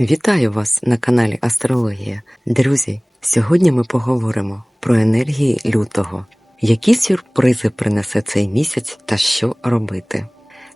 Вітаю вас на каналі Астрологія. Друзі, сьогодні ми поговоримо про енергії лютого, які сюрпризи принесе цей місяць та що робити.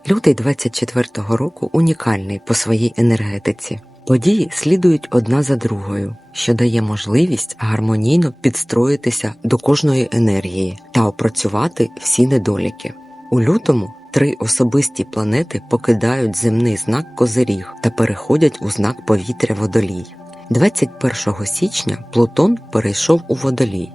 Лютий 24-го року унікальний по своїй енергетиці. Події слідують одна за другою, що дає можливість гармонійно підстроїтися до кожної енергії та опрацювати всі недоліки. У лютому три особисті планети покидають земний знак Козиріг та переходять у знак повітря Водолій. 21 січня Плутон перейшов у Водолій,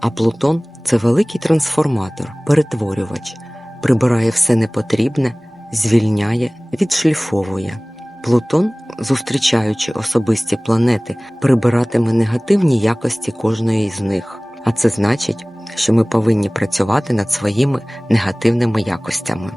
а Плутон це великий трансформатор, перетворювач, прибирає все непотрібне, звільняє, відшліфовує. Плутон, зустрічаючи особисті планети, прибиратиме негативні якості кожної з них. А це значить, що ми повинні працювати над своїми негативними якостями.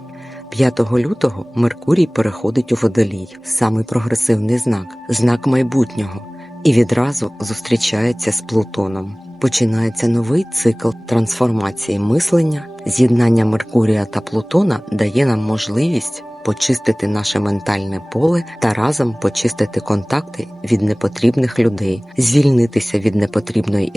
5 лютого Меркурій переходить у водолій, самий прогресивний знак, знак майбутнього, і відразу зустрічається з Плутоном. Починається новий цикл трансформації мислення. З'єднання Меркурія та Плутона дає нам можливість почистити наше ментальне поле та разом почистити контакти від непотрібних людей, звільнитися від непотрібної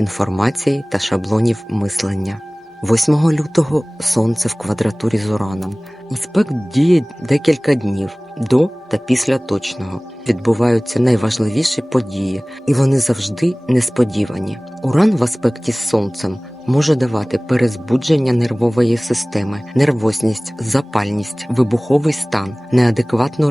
інформації та шаблонів мислення. 8 лютого сонце в квадратурі з Ураном. Аспект діє декілька днів до та після точного. Відбуваються найважливіші події, і вони завжди несподівані. Уран в аспекті з сонцем може давати перезбудження нервової системи, нервозність, запальність, вибуховий стан, неадекватну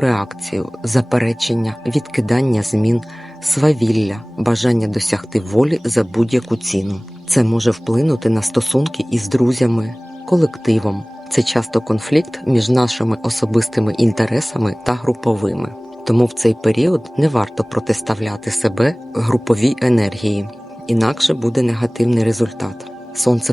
реакцію, заперечення, відкидання змін, свавілля, бажання досягти волі за будь-яку ціну. Це може вплинути на стосунки із друзями, колективом. Це часто конфлікт між нашими особистими інтересами та груповими. Тому в цей період не варто протиставляти себе груповій енергії, інакше буде негативний результат. Сонце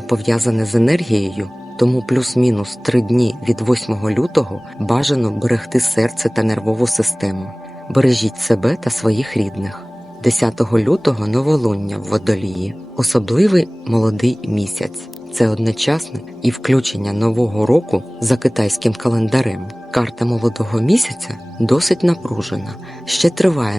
пов'язане з енергією, тому плюс-мінус три дні від 8 лютого бажано берегти серце та нервову систему. Бережіть себе та своїх рідних. 10 лютого новолуння в водолії, особливий молодий місяць. Це одночасне і включення нового року за китайським календарем. Карта молодого місяця досить напружена. Ще триває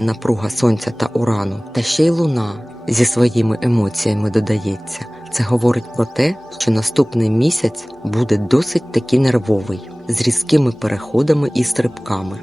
напруга сонця та урану, та ще й луна зі своїми емоціями додається. Це говорить про те, що наступний місяць буде досить таки нервовий, з різкими переходами і стрибками.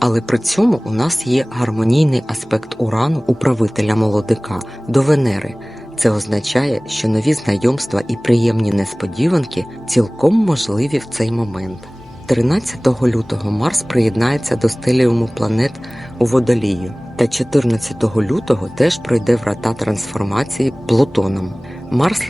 Але при цьому у нас є гармонійний аспект урану управителя молодика до Венери. Це означає, що нові знайомства і приємні несподіванки цілком можливі в цей момент. 13 лютого Марс приєднається до стеліуму планет у водолію, та 14 лютого теж пройде врата трансформації Плутоном. Марс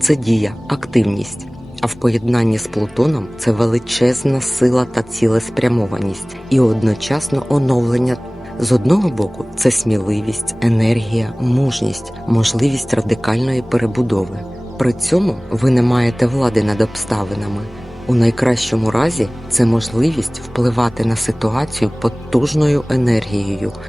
це дія, активність. А в поєднанні з Плутоном це величезна сила та цілеспрямованість і одночасно оновлення. З одного боку, це сміливість, енергія, мужність, можливість радикальної перебудови. При цьому ви не маєте влади над обставинами. У найкращому разі це можливість впливати на ситуацію потужною енергією,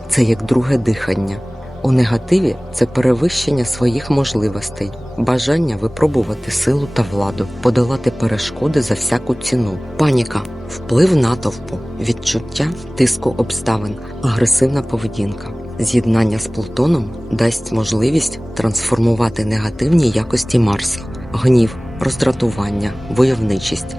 це як друге дихання. У негативі це перевищення своїх можливостей, бажання випробувати силу та владу, подолати перешкоди за всяку ціну, паніка, вплив натовпу, відчуття тиску обставин, агресивна поведінка. З'єднання з Плутоном дасть можливість трансформувати негативні якості Марса, гнів, роздратування, войовничість,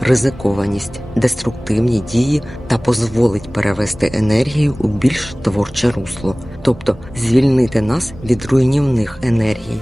ризикованість, деструктивні дії та дозволить перевести енергію у більш творче русло, тобто звільнити нас від руйнівних енергій,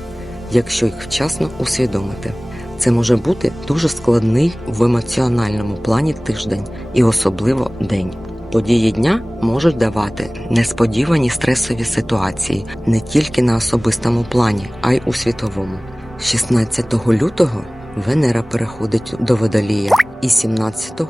якщо їх вчасно усвідомити. Це може бути дуже складний в емоціональному плані тиждень і особливо день. Події дня можуть давати несподівані стресові ситуації не тільки на особистому плані, а й у світовому. 16 лютого Венера переходить до Водолія, і 17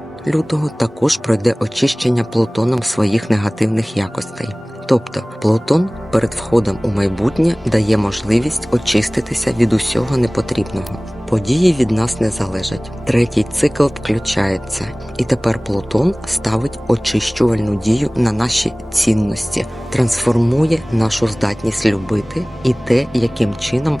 лютого також пройде очищення Плутоном своїх негативних якостей. Тобто Плутон перед входом у майбутнє дає можливість очиститися від усього непотрібного. Події від нас не залежать. Третій цикл включається, і тепер Плутон ставить очищувальну дію на наші цінності, трансформує нашу здатність любити і те, яким чином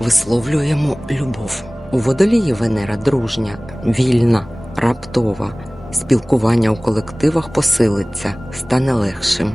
висловлюємо любов. У водолії Венера дружня, вільна, раптова. Спілкування у колективах посилиться, стане легшим.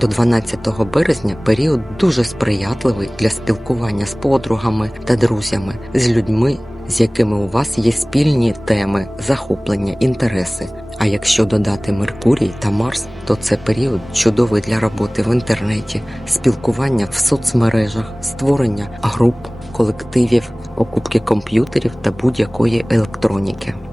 до 12 березня період дуже сприятливий для спілкування з подругами та друзями, з людьми, з якими у вас є спільні теми, захоплення, інтереси. А якщо додати Меркурій та Марс, то це період чудовий для роботи в інтернеті, спілкування в соцмережах, створення груп, колективів, покупки комп'ютерів та будь-якої електроніки.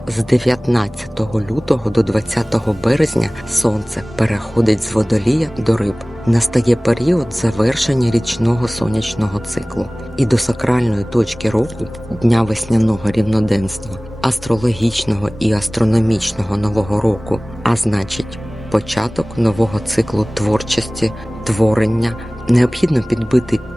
З 19 лютого до 20 березня сонце переходить з водолія до риб. Настає період завершення річного сонячного циклу і до сакральної точки року дня весняного рівноденства, астрологічного і астрономічного нового року, а значить, початок нового циклу творчості, творення. Необхідно підбити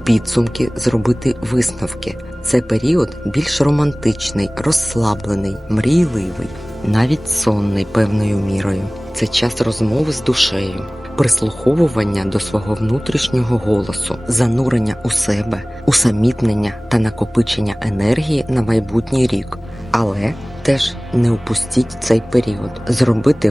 підсумки, зробити висновки. Це період більш романтичний, розслаблений, мрійливий, навіть сонний певною мірою. Це час розмови з душею, прислуховування до свого внутрішнього голосу, занурення у себе, усамітнення та накопичення енергії на майбутній рік. Але теж не упустіть цей період, зробити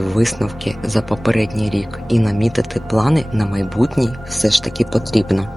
висновки за попередній рік і намітити плани на майбутній все ж таки потрібно.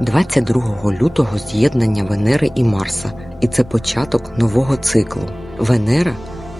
22 лютого з'єднання Венери і Марса, і це початок нового циклу. Венера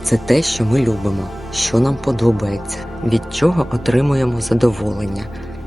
це те, що ми любимо, що нам подобається, від чого отримуємо задоволення.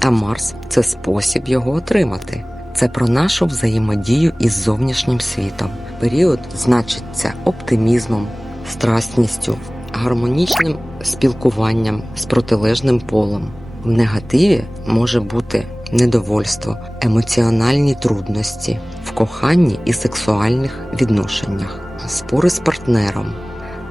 А Марс це спосіб його отримати. Це про нашу взаємодію із зовнішнім світом. Період значиться оптимізмом, страстністю, гармонічним спілкуванням з протилежним полом. В негативі може бути недовольство, емоціональні трудності в коханні і сексуальних відношеннях, спори з партнером.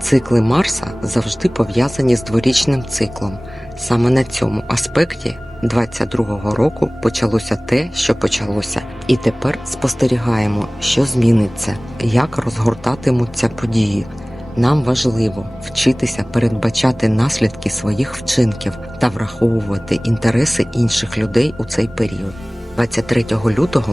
Цикли Марса завжди пов'язані з дворічним циклом. Саме на цьому аспекті 22-го року почалося те, що почалося, і тепер спостерігаємо, що зміниться, як розгортатимуться події. Нам важливо вчитися передбачати наслідки своїх вчинків та враховувати інтереси інших людей у цей період. 23 лютого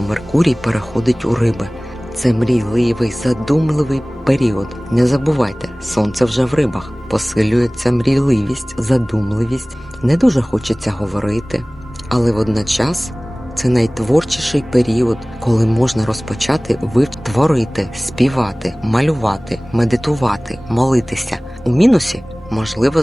Меркурій переходить у риби. Це мрійливий, задумливий період. Не забувайте, сонце вже в рибах. Посилюється мрійливість, задумливість. Не дуже хочеться говорити, але водночас це найтворчіший період, коли можна розпочати витворити, співати, малювати, медитувати, молитися. У мінусі можлива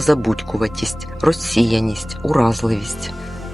забудькуватість, розсіяність, уразливість.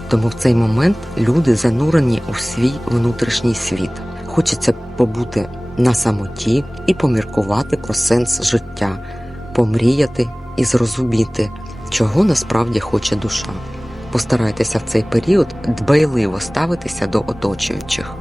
Тому в цей момент люди занурені у свій внутрішній світ. Хочеться побути на самоті і поміркувати про сенс життя, помріяти і зрозуміти, чого насправді хоче душа. Постарайтеся в цей період дбайливо ставитися до оточуючих.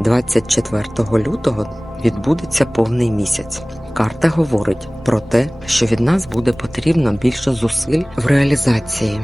24 лютого відбудеться повний місяць. Карта говорить про те, що від нас буде потрібно більше зусиль в реалізації.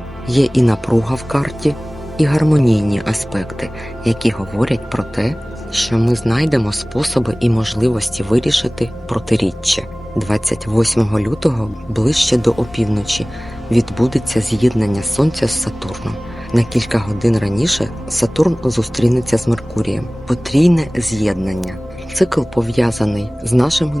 Є і напруга в карті, і гармонійні аспекти, які говорять про те, що ми знайдемо способи і можливості вирішити протиріччя. 28 лютого ближче до опівночі відбудеться з'єднання Сонця з Сатурном. На кілька годин раніше Сатурн зустрінеться з Меркурієм. Потрійне з'єднання. Цикл пов'язаний з нашими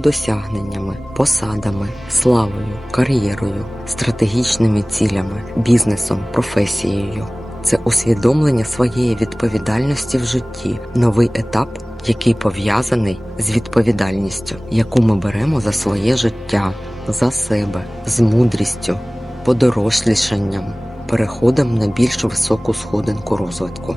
досягненнями, посадами, славою, кар'єрою, стратегічними цілями, бізнесом, професією. Це усвідомлення своєї відповідальності в житті, новий етап, який пов'язаний з відповідальністю, яку ми беремо за своє життя, за себе, з мудрістю, подорослішанням, переходом на більш високу сходинку розвитку,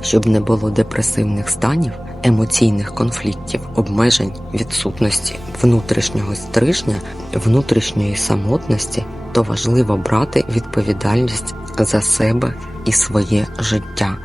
щоб не було депресивних станів, емоційних конфліктів, обмежень, відсутності внутрішнього стрижня, внутрішньої самотності, то важливо брати відповідальність за себе і своє життя,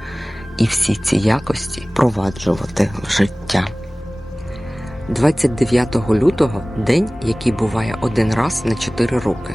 і всі ці якості проваджувати в життя. 29 лютого день, який буває один раз на 4 роки.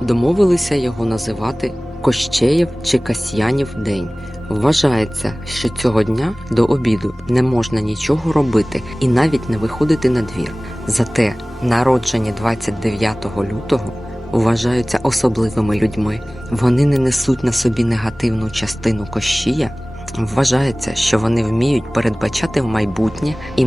Домовилися його називати Кощеєв чи Касьянів день. Вважається, що цього дня до обіду не можна нічого робити і навіть не виходити на двір. Зате народжені 29 лютого вважаються особливими людьми. Вони не несуть на собі негативну частину кощія. Вважається, що вони вміють передбачати в майбутнє і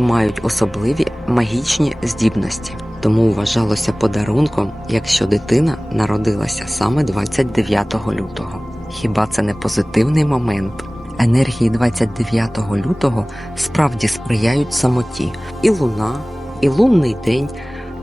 мають особливі магічні здібності. Тому вважалося подарунком, якщо дитина народилася саме 29 лютого. Хіба це не позитивний момент? енергії 29 лютого справді сприяють самоті. І луна, і лунний день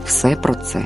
все про це.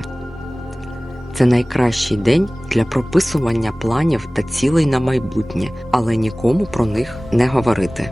Це найкращий день для прописування планів та цілей на майбутнє, але нікому про них не говорити.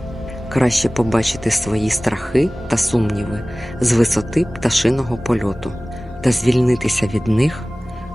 Краще побачити свої страхи та сумніви з висоти пташиного польоту та звільнитися від них.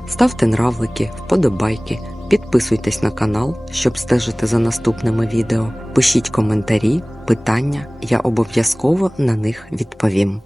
Ставте нравлики, вподобайки, підписуйтесь на канал, щоб стежити за наступними відео. Пишіть коментарі, питання, я обов'язково на них відповім.